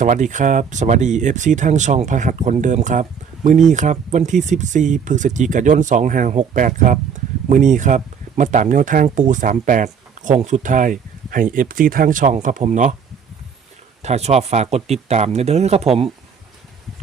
สวัสดีครับ สวัสดี FC ทั้งช่องพหัสคนเดิมครับ มือนี้ครับวันที่ 14พฤศจิกายน2568 ครับ มือนี้ครับ มาตามแนวทางปู 38ของสุดท้ายให้ FC ทั้งช่องครับผมเนาะถ้าชอบฝากกดติดตามนะเด้อครับผม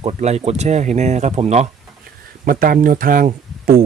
กดไลค์กดแชร์ให้แน่ครับผมเนาะมาตามแนวทางปู่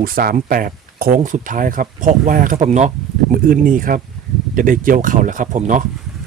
38โค้งสุดท้ายครับ เพราะว่าครับผมเนาะมืออื่นนี้ครับ จะได้เกี่ยวเข่าแล้วครับผมเนาะ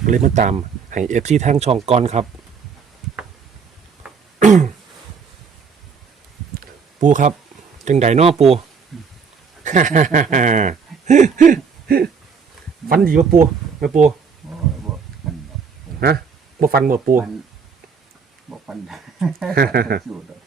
เลยมาตามให้ FC ทั้งช่องก่อนครับ ปูครับจังไดเนาะปู ฟันดีป่ะปูแม่ปูโอ้ยบอกมันบอกฮะบ่ฟันบ่ปูมันบอกฟัน คิวดอก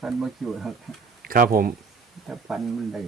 ฟันบ่คิวดอกครับผม ถ้าฟันมันได้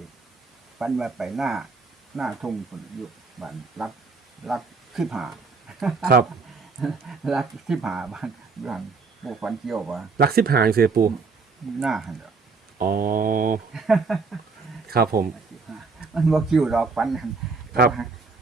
ฟันมาไปหน้า หน้าทุ่งฝนอยู่บ้านรักรักที่ผาครับ รักที่ผาบ้านบ้านบอกฟันเกี่ยวว่าลักสิบหางเสียปู หน้าหันดอก อ๋อ ครับผม มันบ่คิวดอกฟันหันครับ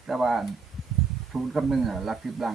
แต่ว่าศูนย์กับหนึ่งอะรักที่บลัง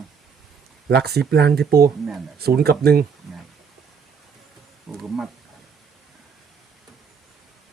ลักสิบลางที่ปูแม่นอะศูนย์กับหนึ่งแม่นกูก็มัด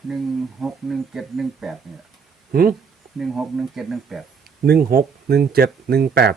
หนึ่งหกหนึ่งเจ็ดหนึ่งแปดเนี่ยหืมหนึ่งหกหนึ่งเจ็ดหนึ่งแปดหนึ่งหกหนึ่งเจ็ดหนึ่งแปด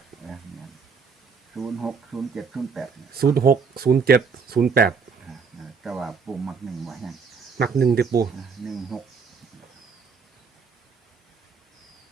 ศูนย์หกศูนย์เจ็ดศูนย์แปดศูนย์หกศูนย์เจ็ดศูนย์แปดแต่ว่าปู่มักหนึ่งไว้ให้ นักหนึ่งเดียปูหนึ่งหก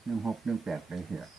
หนึ่งหกหนึ่งแปดไปเถอะ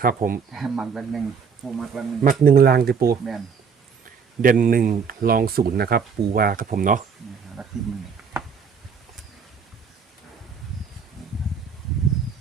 ครับผมแต่มักละหนึ่งปู่มักละหนึ่งมักหนึ่งลางเดียปูแม่นเด่นหนึ่งลองศูนย์นะครับ ปูว่าครับผมเนาะรักสิบมัน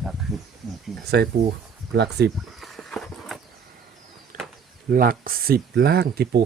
รักสิบนี่ที่ใส่ปูหลักสิบ หลักสิบล่างที่ปู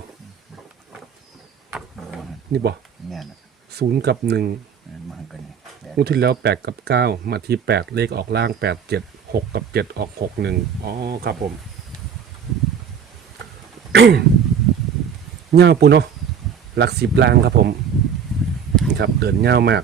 นี่บ่แม่นอะ ศูนย์กับหนึ่งมันกันนี่แปดงวดที่แล้วแปดกับเก้ามาที่แปดเลขออกล่างแปดเจ็ดหกกับเจ็ดออกหกหนึ่งอ๋อครับผมเง่าปูเนาะหลักสิบล่างครับผมนี่ครับ เดินเง่ามาก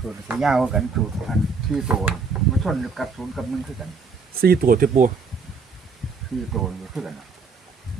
ส่วนจะยาวกันสูตรอันที่โตนมาชนกับศูนย์กับหนึ่งคือกันสี่ตัวที่ปูที่โตนคือกันอะ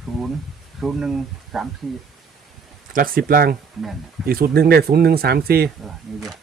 ศูนย์ศูนย์หนึ่งสามสี่ห ลักสิบล่าง แม่นอะอีกสูตรหนึ่งได้ศูนย์หนึ่งสามสี่เออนี่เดียว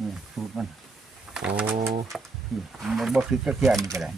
นี่สูตรมันอ๋อนี่มันบ่คิดจะเขียนนี่ก็ได้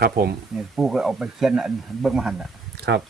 ครับผมนี่ปู่ก็เอาไปเขียนอันเบิ่งมาหันอะครับ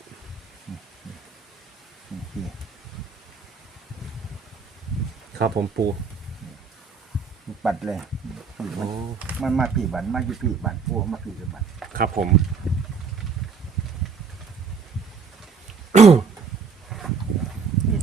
นี่ที่ครับผมปูปัดเลย อ๋อมันมาปีบันมาอยู่ปีบันปู่เอามาปีบัน ครับผม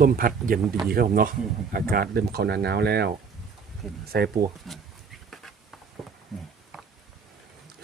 ลมพัดเย็นดีครับผมเนาะนี่อากาศเริ่มเข้าหนาหนาวแล้วเห็นใส่ปู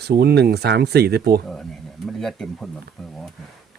ศูนย์หนึ่งสามสี่ได้ปู เออนี่เนี่ยมันเรียเต็มพ่นแบบเออว่า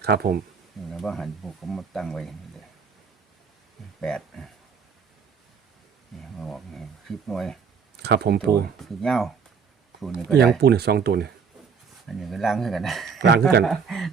ครับผมนี่นะว่าหันปู่ก็มาตั้งไว้นี่เลยแปดนี่มาบอกนี่สิบหน่วยครับผมปูคือเงาสูตรนี้ก็ยังได้ปูเนี่ยสองตัวเนี่ยอันนี้ก็ล้างขึ้นกันนะล้างขึ้นกัน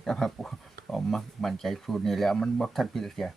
แต่ว่าปู่เอามามันใจสูตรนี้แล้วมันบอกท่านพิจารณา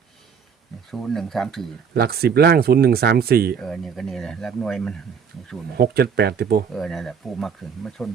ศูนย์หนึ่งสามสี่หลักสิบล่างศูนย์หนึ่งสามสี่เออนี่ก็นี่เลยรักหน่วยมันนี่ศูนย์หกเจ็ดแปดติปูเออนั่นแหละผู้มักขึ้นมาชน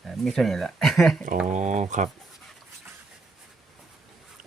เออมีเท่านี้แหละ อ๋อครับ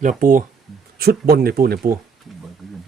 แล้วปู ชุดบนเนี่ยปูเนี่ยปูบนก็อยืน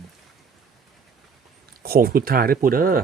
โค้งสุดท้ายได้ปูเด้อ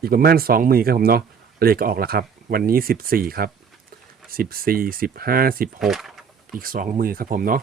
อีกประมาณสองมือครับผมเนาะเลขก็ออกแล้วครับ วันนี้สิบสี่ครับสิบสี่สิบห้าสิบหกอีกสองมือครับผมเนาะ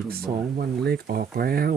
อีกสองวันเลขออกแล้ว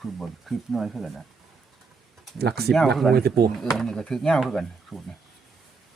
คือบนคลิปน้อยเท่ากันนะหลักสิบหลักหน่วยติปูเออนี่ก็ถือเงี้ยวเท่ากันสูตรนี่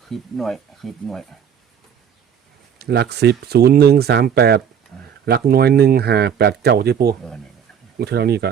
คลิปหน่วยคลิปหน่วย หลักสิบศูนย์หนึ่งสามแปดหลักหน่วยหนึ่งห้าแปดเก้าที่ปูเออนี่อุทเท่านี้ก็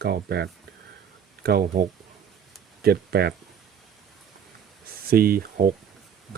เก้าแปดเก้าหกเจ็ดแปดสี่หก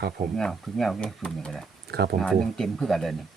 ครับผมเงี้ยวถือเงี้ยวเนี่ยสูตรนี่ก็ได้ครับผมหาปูหนึ่งเต็มเพื่อกันเลยนี่ครับ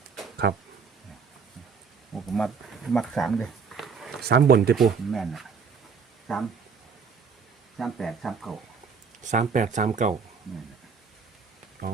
ผมก็มักมักสามเลยสามบนที่ปูแม่นอะสามสามแปดสามเก้าสามแปดสามเก้าแม่นอะอ๋อ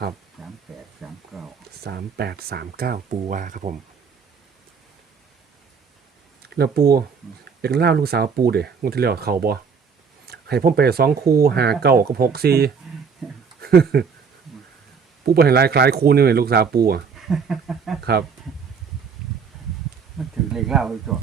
ครับสามแปดสามเก้าสามแปดสามเก้าปูวาครับผม แล้วปูเอกเล่าลูกสาวปูเด้งวดที่แล้วเขาบ่ให้ผมไปสองคู่หาเก้ากับหกสี่ ปูไปเห็นลายคล้ายคู่นี่เลยลูกสาวปูอะครับ มันถึงเลขเล่าไอ้ตัว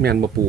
แม่นบ่ปู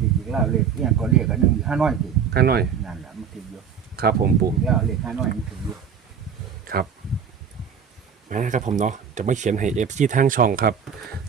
ถึงเลขเล่าเลขเอียงก็เรียกกันหนึ่งห้าน้อยสิข้าน้อย นั่นแหละมันถึงอยู่ครับผมปู เลขเล่าเลขห้าน้อยมันถึงอยู่ครับนะครับผมเนาะจะไม่เขียนให้เอฟซีทางช่องครับ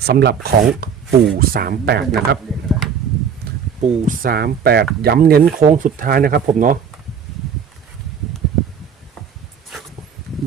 สำหรับของปู่สามแปดนะครับ เลขอะไรปู่สามแปดย้ำเน้นโค้งสุดท้ายนะครับผมเนาะ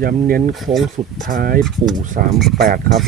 ย้ำเน้นโค้งสุดท้ายปู่สามแปดครับ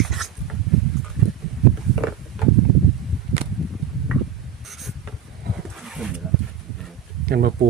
ขึ้นอยู่แล้ว ยังมาปู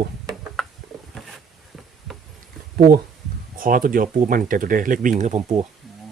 ปูขอตัวเดียวปูมันแต่ตัวเดียวเล็กวิ่งครับผมปูอ๋อ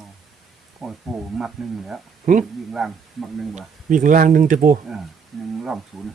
โอ้ยปู่มักหนึ่งแล้วหึยิงล่างมักหนึ่งว่ะวิ่งล่างหนึ่งแต่ปูเออหนึ่งร่องศูนย์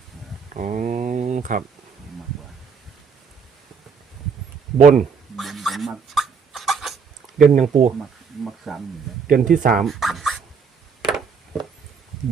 อ๋อครับ มักกว่าบนมันก็มักเด่นยังปู มักมักสามอยู่แล้วเด่นที่สาม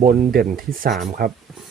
บนเด่นที่สามครับส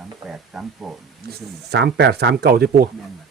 ามแปดสามโปรดนี่คือสามแปดสามเก่าที่ปูแม่นว่ะ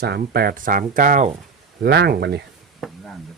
สามแปดสามเก้าล่างมันนี่ล่างเลย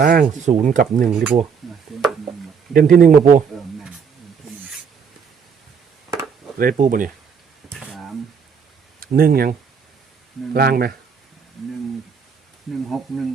ล่างศูนย์กับหนึ่งที่ปูมาเส้นเป็นหนึ่งหมดเด่นที่หนึ่งมาปูเออแม่นเส้นเป็นหนึ่งได้ปูบ่นี่สามหนึ่งยังหนึ่งล่างไหมหนึ่งหนึ่งหกหนึ่ง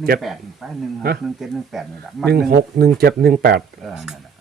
หนึ่งเจ็ดแปดไปหนึ่งหฮะกหนึ่งเจ็ดหนึ่งแปดนี่แหละหนึ่งหกหนึ่งเจ็ดหนึ่งแปดเออนั่นแหละ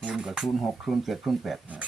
คูณกับคูณหกคูณเจ็ดคูณแปดเนี่ย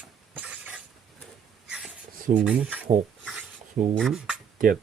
ศูนย์หกศูนย์เจ็ด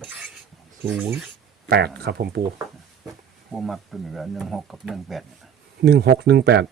ศูนย์แปดครับผมปูผู้มักตัวนี้ละหนึ่งหกกับหนึ่งแปดเนี่ยหนึ่งหกหนึ่งแปด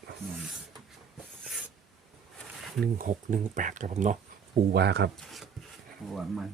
หนึ่งหกหนึ่งแปดครับผมเนาะปูว่าครับเพราะว่ามัน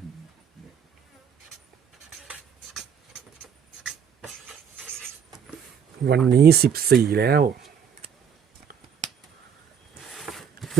วันนี้สิบสี่แล้ว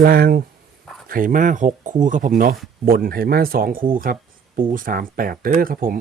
ลางไหมาหกคู่ครับผมเนาะบนไหมาสองคู่ครับ ปูสามแปดเด้อครับผม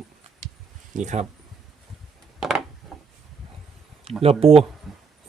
นี่ครับ แล้วปู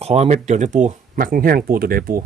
ขอเม็ดเดียวเนี่ยปู มักแห้งๆปูตัวเดียวปู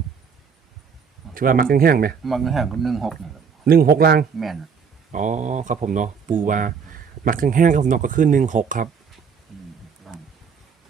ถือว่ามักแห้งๆไหมมันก็แห้งกับหนึ่งหกนี่แหละหนึ่งหกล่าง แม่นอ๋อครับผมเนาะปูว่า มักแห้งๆครับผมเนาะก็คือหนึ่งหกครับล่าง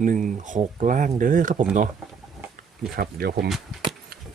หนึ่งหกล่างเด้อครับผมเนาะนี่ครับ เดี๋ยวผม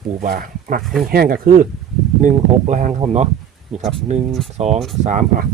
ปูว่ามักแห้งๆก็คือหนึ่งหกล่างครับผมเนาะนี่ครับหนึ่งสองสามอะ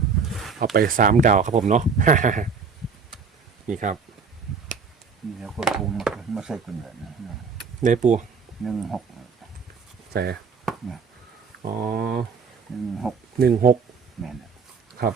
เอาไปสามดาวครับผมเนาะ นี่ครับนี่แล้วก็ปูมามาใส่กันเลยนะได้ปูหนึ่งหกใส่เนี่ยอ๋อหนึ่งหกหนึ่งหกแม่นอะครับ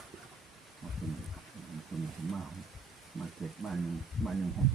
มาเจ็ดมาหนึ่งมาหนึ่งหก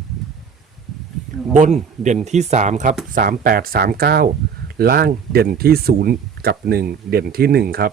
บนเด่นที่สามครับสามแปดสามเก้าล่างเด่นที่ศูนย์กับหนึ่งเด่นที่หนึ่งครับ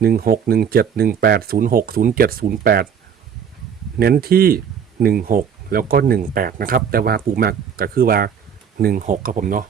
หนึ่งหกหนึ่งเจ็ดหนึ่งแปดศูนย์หกศูนย์เจ็ดศูนย์แปดเน้นที่หนึ่งหกแล้วก็หนึ่งแปดนะครับ แต่ว่าปูมักก็คือว่าหนึ่งหกครับผมเนาะ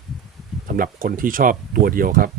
สำหรับคนที่ชอบตัวเดียวครับ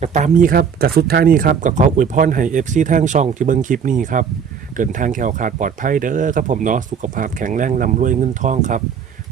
ก็ตามนี้ครับกับสุดท้ายนี้ครับก็ขออวยพรให้เอฟซีทางช่องที่เบิ้งคลิปนี้ครับ เดินทางแคล้วขาดปลอดภัยเด้อครับผมเนาะสุขภาพแข็งแรงร่ำรวยเงินทองครับ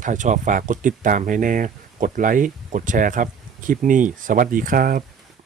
ถ้าชอบฝากกดติดตามให้แน่ กดไลค์กดแชร์ครับ คลิปนี้ สวัสดีครับ